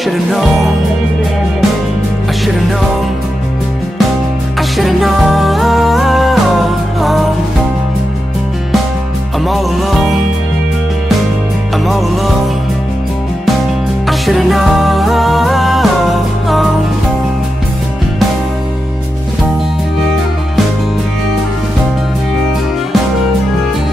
should have known. I should have known.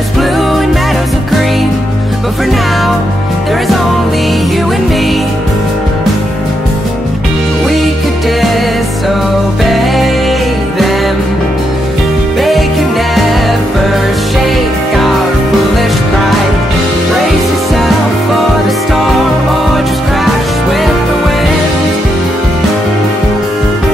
is blue and meadows of green. But for now, there is only you and me. We could disobey.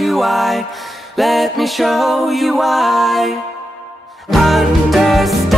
you why. Let me show you why. Understand.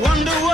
wonder what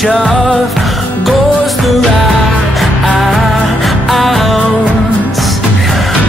shove goes the rounds.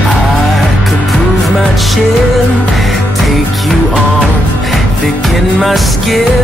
I could prove my chin, take you on, thicken my skin